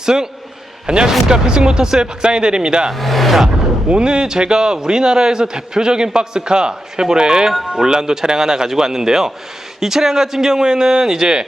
필승! 안녕하십니까 필승모터스의 박상희 대리입니다. 자, 오늘 제가 우리나라에서 대표적인 박스카 쉐보레의 올란도 차량 하나 가지고 왔는데요. 이 차량 같은 경우에는 이제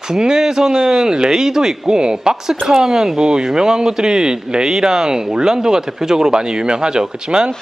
국내에서는 레이도 있고 박스카 하면 뭐 유명한 것들이 레이랑 올란도가 대표적으로 많이 유명하죠. 그렇지만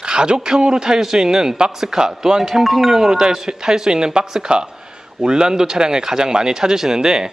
가족형으로 탈 수 있는 박스카 또한 캠핑용으로 탈 수 있는 박스카 올란도 차량을 가장 많이 찾으시는데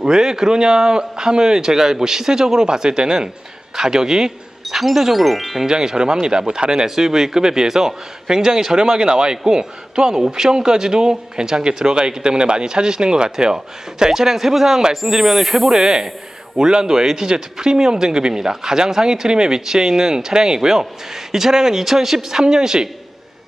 왜 그러냐 함을 제가 뭐 시세적으로 봤을 때는 가격이 상대적으로 굉장히 저렴합니다. 뭐 다른 SUV급에 비해서 굉장히 저렴하게 나와 있고 또한 옵션까지도 괜찮게 들어가 있기 때문에 많이 찾으시는 것 같아요. 자, 이 차량 세부 사항 말씀드리면 쉐보레 올란도 ATZ 프리미엄 등급입니다. 가장 상위 트림에 위치해 있는 차량이고요. 이 차량은 2013년식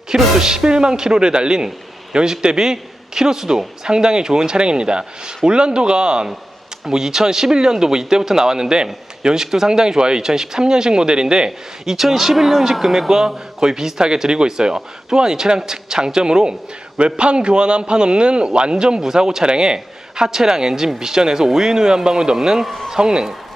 키로수 11만 킬로를 달린 연식 대비 키로수도 상당히 좋은 차량입니다. 올란도가 뭐 2011년도 뭐 이때부터 나왔는데 연식도 상당히 좋아요. 2013년식 모델인데 2011년식 금액과 거의 비슷하게 드리고 있어요. 또한 이 차량 특 장점으로 외판 교환 한 판 없는 완전 무사고 차량에 하체랑 엔진 미션에서 오인후유 한 방울도 없는 성능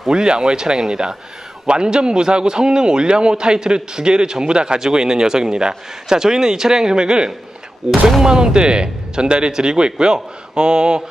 올양호의 차량입니다. 완전 무사고 성능 올양호 타이틀을 두 개를 전부 다 가지고 있는 녀석입니다. 자, 저희는 이 차량 금액을 500만 원대에 전달해 드리고 있고요. 어,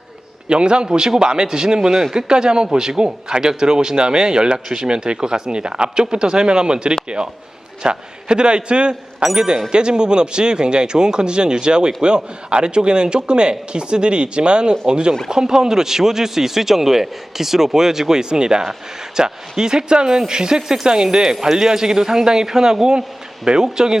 영상 보시고 마음에 드시는 분은 끝까지 한번 보시고 가격 들어보신 다음에 연락 주시면 될 것 같습니다. 앞쪽부터 설명 한번 드릴게요. 자, 헤드라이트, 안개등 깨진 부분 없이 굉장히 좋은 컨디션 유지하고 있고요. 아래쪽에는 조금의 기스들이 있지만 어느 정도 컴파운드로 지워질 수 있을 정도의 기스로 보여지고 있습니다. 자, 이 색상은 쥐색 색상인데 관리하시기도 상당히 편하고 매혹적인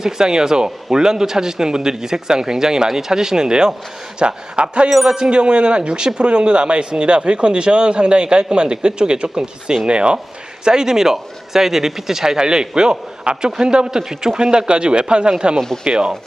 색상이어서 올란도 찾으시는 분들이 이 색상 굉장히 많이 찾으시는데요. 자, 앞 타이어 같은 경우에는 한 60% 정도 남아 있습니다. 휠 컨디션 상당히 깔끔한데 끝 쪽에 조금 기스 있네요. 사이드 미러, 사이드 리피트 잘 달려 있고요. 앞쪽 휀다부터 뒤쪽 휀다까지 외판 상태 한번 볼게요.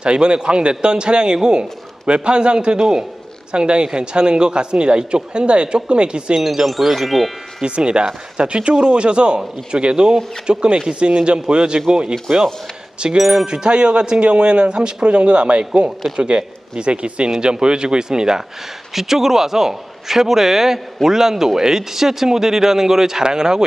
자, 이번에 광 냈던 차량이고 외판 상태도 상당히 괜찮은 것 같습니다. 이쪽 휀다에 조금의 기스 있는 점 보여지고 있습니다. 자, 뒤쪽으로 오셔서 이쪽에도 조금의 기스 있는 점 보여지고 있고요. 지금 뒷타이어 같은 경우에는 30% 정도 남아있고 끝쪽에 미세 기스 있는 점 보여지고 있습니다. 뒤쪽으로 와서 쉐보레의 올란도 ATZ 모델이라는 거를 자랑을 하고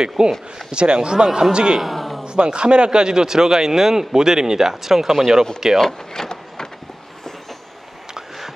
있고 이 차량 후방 감지기, 후방 카메라까지도 들어가 있는 모델입니다. 트렁크 한번 열어볼게요.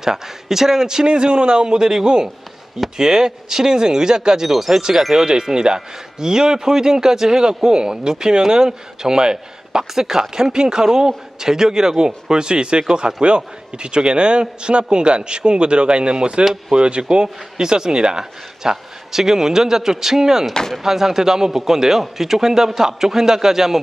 자, 이 차량은 7인승으로 나온 모델이고 이 뒤에 7인승 의자까지도 설치가 되어져 있습니다. 2열 폴딩까지 해갖고 눕히면은 정말 박스카, 캠핑카로 제격이라고 볼 수 있을 것 같고요. 이 뒤쪽에는 수납 공간, 취공구 들어가 있는 모습 보여지고 있었습니다. 자, 지금 운전자 쪽 측면 외판 상태도 한번 볼 건데요. 뒤쪽 휀다부터 앞쪽 휀다까지 한번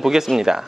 보겠습니다.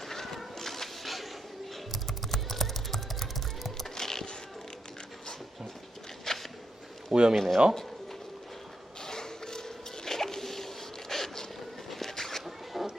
오염이네요.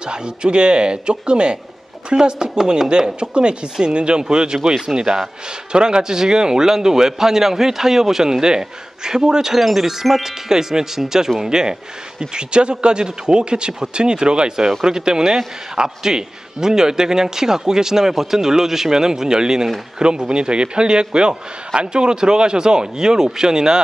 자, 이쪽에 조금의 플라스틱 부분인데 조금의 기스 있는 점 보여주고 있습니다. 저랑 같이 지금 올란도 외판이랑 휠 타이어 보셨는데 쉐보레 차량들이 스마트 키가 있으면 진짜 좋은 게 이 뒷좌석까지도 도어 캐치 버튼이 들어가 있어요. 그렇기 때문에 앞뒤 문 열 때 그냥 키 갖고 계신 다음에 버튼 눌러주시면 문 열리는 그런 부분이 되게 편리했고요. 안쪽으로 들어가셔서 2열 옵션이나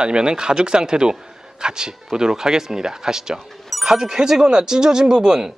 아니면 가죽 상태도 같이 보도록 하겠습니다. 가시죠. 가죽 해지거나 찢어진 부분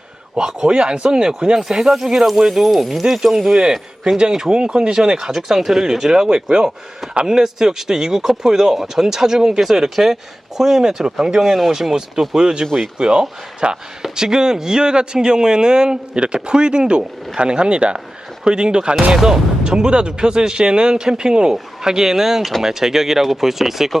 와 거의 안 썼네요. 그냥 새 가죽이라고 해도 믿을 정도의 굉장히 좋은 컨디션의 가죽 상태를 유지를 하고 있고요. 암레스트 역시도 2구 컵홀더 전 차주분께서 이렇게 코일 매트로 변경해 놓으신 모습도 보여지고 있고요. 자 지금 2열 같은 경우에는 이렇게 포이딩도 가능합니다. 홀딩도 가능해서 전부 다 눕혔을 시에는 캠핑으로 하기에는 정말 제격이라고 볼 수 있을 것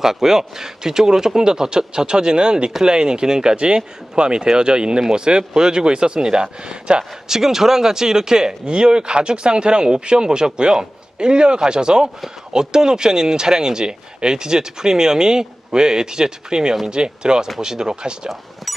같고요. 뒤쪽으로 조금 더 젖혀, 젖혀지는 리클라이닝 기능까지 포함이 되어져 있는 모습 보여주고 있었습니다. 자, 지금 저랑 같이 이렇게 2열 가죽 상태랑 옵션 보셨고요. 1열 가셔서 어떤 옵션이 있는 차량인지 ATZ 프리미엄이 왜 ATZ 프리미엄인지 들어가서 보시도록 하시죠.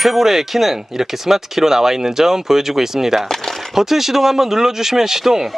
쉐보레의 키는 이렇게 스마트 키로 나와 있는 점 보여주고 있습니다. 버튼 시동 한번 눌러주시면 시동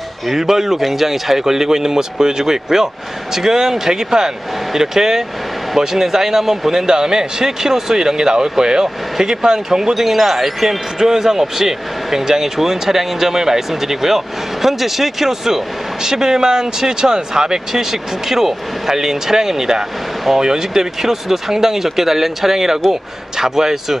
일발로 굉장히 잘 걸리고 있는 모습 보여주고 있고요. 지금 계기판 이렇게 멋있는 사인 한번 보낸 다음에 실키로수 이런 게 나올 거예요. 계기판 경고등이나 RPM 부조 현상 없이 굉장히 좋은 차량인 점을 말씀드리고요. 현재 실키로수 11만 7,479km 달린 차량입니다. 어, 연식 대비 키로수도 상당히 적게 달린 차량이라고 자부할 수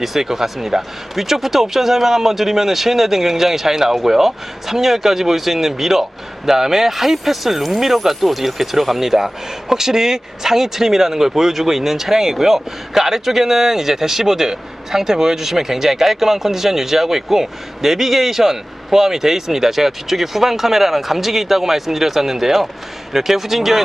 있을 것 같습니다. 위쪽부터 옵션 설명 한번 드리면 실내 등 굉장히 잘 나오고요. 3열까지 볼 수 있는 미러, 그 다음에 하이패스 룸미러가 또 이렇게 들어갑니다. 확실히 상위 트림이라는 걸 보여주고 있는 차량이고요. 그 아래쪽에는 이제 대시보드 상태 보여주시면 굉장히 깔끔한 컨디션 유지하고 있고 내비게이션 포함이 되어 있습니다. 제가 뒤쪽에 후방 카메라랑 감지기 있다고 말씀드렸었는데요. 이렇게 후진 기어에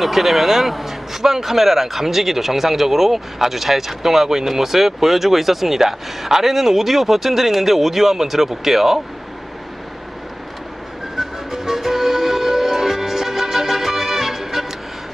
놓게 되면은 후방 카메라랑 감지기도 정상적으로 아주 잘 작동하고 있는 모습 보여주고 있었습니다. 아래는 오디오 버튼들이 있는데 오디오 한번 들어볼게요.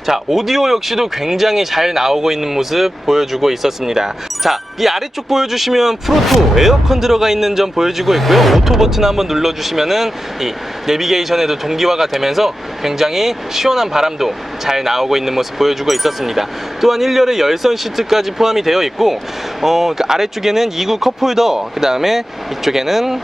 자, 오디오 역시도 굉장히 잘 나오고 있는 모습 보여주고 있었습니다. 자, 이 아래쪽 보여주시면 프로토 에어컨 들어가 있는 점 보여지고 있고요. 오토 버튼 한번 눌러주시면은 이 내비게이션에도 동기화가 되면서 굉장히 시원한 바람도 잘 나오고 있는 모습 보여주고 있었습니다. 또한 1열에 열선 시트까지 포함이 되어 있고, 어, 그 아래쪽에는 2구 컵홀더, 그 다음에 이쪽에는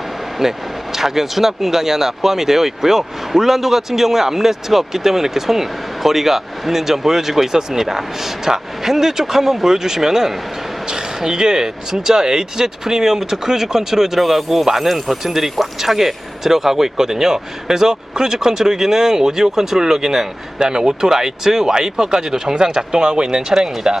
네. 작은 수납 공간이 하나 포함이 되어 있고요. 올란도 같은 경우에 암레스트가 없기 때문에 이렇게 손 거리가 있는 점 보여지고 있었습니다. 자, 핸들 쪽 한번 보여주시면은 참 이게 진짜 ATZ 프리미엄부터 크루즈 컨트롤 들어가고 많은 버튼들이 꽉 차게 들어가고 있거든요. 그래서 크루즈 컨트롤 기능, 오디오 컨트롤러 기능, 그 다음에 오토 라이트, 와이퍼까지도 정상 작동하고 있는 차량입니다.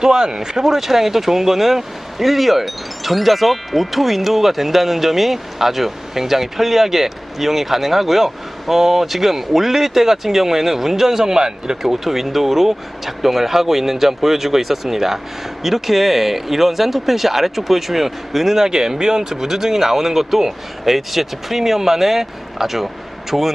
또한 쉐보레 차량이 또 좋은 거는 1, 2열 전자석 오토 윈도우가 된다는 점이 아주 굉장히 편리하게 이용이 가능하고요. 어, 지금 올릴 때 같은 경우에는 운전석만 이렇게 오토 윈도우로 작동을 하고 있는 점 보여주고 있었습니다. 이렇게 이런 센터펫이 아래쪽 보여주면 은은하게 앰비언트 무드등이 나오는 것도 ATZ 프리미엄만의 아주 좋은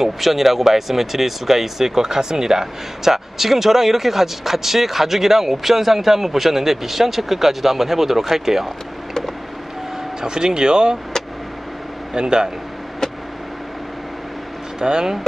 옵션이라고 말씀을 드릴 수가 있을 것 같습니다. 자, 지금 저랑 이렇게 가- 같이 가죽이랑 옵션 상태 한번 보셨는데 미션 체크까지도 한번 해보도록 할게요. 자, 후진 기어, 엔단, 기단.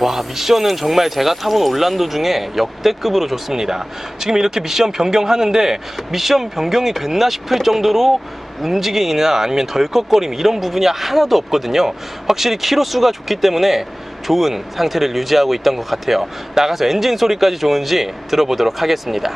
와, 미션은 정말 제가 타본 올란도 중에 역대급으로 좋습니다. 지금 이렇게 미션 변경하는데 미션 변경이 됐나 싶을 정도로 움직임이나 아니면 덜컥거림 이런 부분이 하나도 없거든요. 확실히 키로수가 좋기 때문에 좋은 상태를 유지하고 있던 것 같아요. 나가서 엔진 소리까지 좋은지 들어보도록 하겠습니다.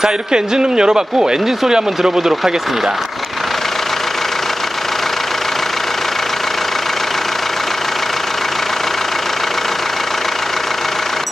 자, 이렇게 엔진룸 열어봤고 엔진 소리 한번 들어보도록 하겠습니다.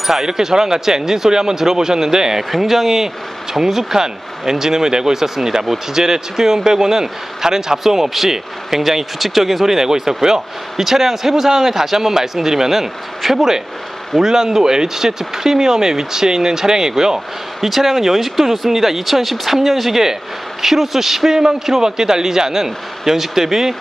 자 이렇게 저랑 같이 엔진 소리 한번 들어보셨는데 굉장히 정숙한 엔진음을 내고 있었습니다. 뭐 디젤의 특유음 빼고는 다른 잡소음 없이 굉장히 규칙적인 소리 내고 있었고요. 이 차량 세부 사항을 다시 한번 말씀드리면은 쉐보레 올란도 LTZ 프리미엄에 위치해 있는 차량이고요. 이 차량은 연식도 좋습니다. 2013년식에 키로수 11만 킬로밖에 달리지 않은 연식 대비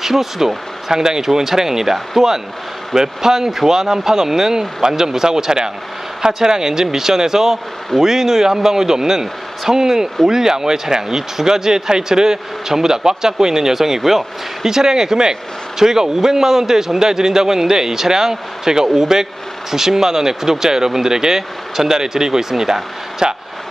키로수도 상당히 좋은 차량입니다. 또한 외판 교환 한 판 없는 완전 무사고 차량, 하차량 엔진 미션에서 오일 우유 한 방울도 없는 성능 올 양호의 차량 이 두 가지의 타이틀을 전부 다 꽉 잡고 있는 여성이고요. 이 차량의 금액 저희가 500만 원대에 전달 드린다고 했는데 이 차량 저희가 590만 원의 구독자 여러분들에게 전달해 드리고 있습니다. 자,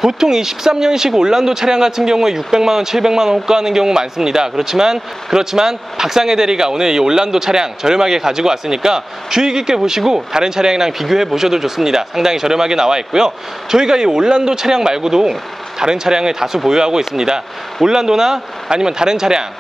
보통 이 13년식 올란도 차량 같은 경우에 600만 원, 700만 원 호가하는 경우 많습니다. 그렇지만 그렇지만 박상혜 대리가 오늘 이 올란도 차량 저렴하게 가지고 왔으니까 주의 깊게 보시고 다른 차량이랑 비교해 보셔도 좋습니다. 상당히 저렴하게 나와 있고요. 저희가 이 올란도 차량 말고도 다른 차량을 다수 보유하고 있습니다. 올란도나 아니면 다른 차량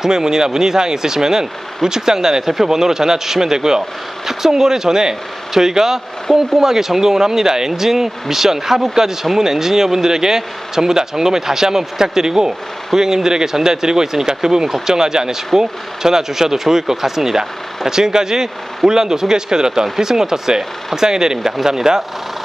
구매 문의나 문의 사항 있으시면은 우측 상단에 대표 번호로 전화 주시면 되고요. 탁송 거래 전에 저희가 꼼꼼하게 점검을 합니다. 엔진 미션 하부까지 전문 엔지니어 분들에게 전부 다 점검을 다시 한번 부탁드리고 고객님들에게 전달 드리고 있으니까 그 부분 걱정하지 않으시고 전화 주셔도 좋을 것 같습니다. 자, 지금까지 올란도 소개시켜드렸던 필승모터스의 박상희 대리입니다. 감사합니다.